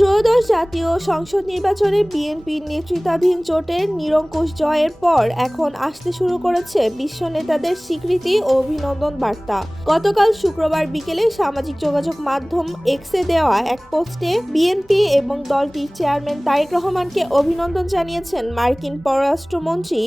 ত্রয়োদশ জাতীয় সংসদ নির্বাচনে বিএনপির নেতৃত্বাধীন জোটের নিরঙ্কুশ জয়ের পর এখন আসতে শুরু করেছে বিশ্ব নেতাদের স্বীকৃতি ও অভিনন্দন বার্তা। গতকাল শুক্রবার বিকেলে সামাজিক যোগাযোগ মাধ্যম এক্সে দেওয়া এক পোস্টে বিএনপি এবং দলটির চেয়ারম্যান তারেক রহমানকে অভিনন্দন জানিয়েছেন মার্কিন পররাষ্ট্রমন্ত্রী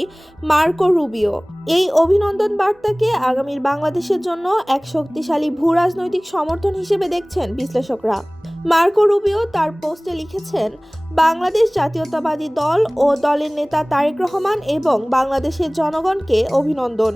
মার্কো রুবিও। এই অভিনন্দন বার্তাকে আগামীর বাংলাদেশের জন্য এক শক্তিশালী ভূ রাজনৈতিক সমর্থন হিসেবে দেখছেন বিশ্লেষকরা। মার্কো রুবিও তার পোস্টে লিখেছেন, বাংলাদেশ জাতীয়তাবাদী দল ও দলের নেতা তারেক রহমান এবং বাংলাদেশের জনগণকে অভিনন্দন।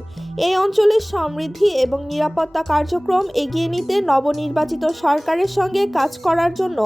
এই অঞ্চলের সমৃদ্ধি এবং নিরাপত্তা কার্যক্রম এগিয়ে নিতে নবনির্বাচিত সরকারের সঙ্গে কাজ করার জন্য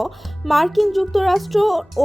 মার্কিন যুক্তরাষ্ট্র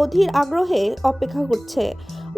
অধীর আগ্রহে অপেক্ষা করছে।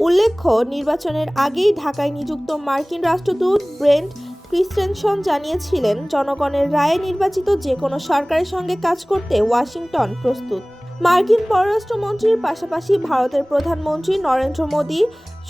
উল্লেখ্য, নির্বাচনের আগেই ঢাকায় নিযুক্ত মার্কিন রাষ্ট্রদূত ব্রেন্ট ক্রিস্টেনসন জানিয়েছিলেন, জনগণের রায়ে নির্বাচিত যে কোনো সরকারের সঙ্গে কাজ করতে ওয়াশিংটন প্রস্তুত। মার্কিন পররাষ্ট্রমন্ত্রীর পাশাপাশি ভারতের প্রধানমন্ত্রী নরেন্দ্র মোদী,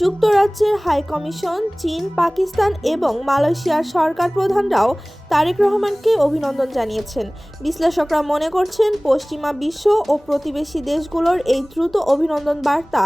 যুক্তরাজ্যের হাই কমিশন, চীন, পাকিস্তান এবং মালয়েশিয়ার সরকার প্রধানরাও তারেক রহমানকে অভিনন্দন জানিয়েছেন। বিশ্লেষকরা মনে করছেন, পশ্চিমা বিশ্ব ও প্রতিবেশী দেশগুলোর এই দ্রুত অভিনন্দন বার্তা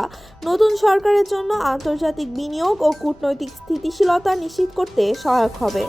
নতুন সরকারের জন্য আন্তর্জাতিক বিনিয়োগ ও কূটনৈতিক স্থিতিশীলতা নিশ্চিত করতে সহায়ক হবে।